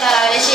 para la derecha.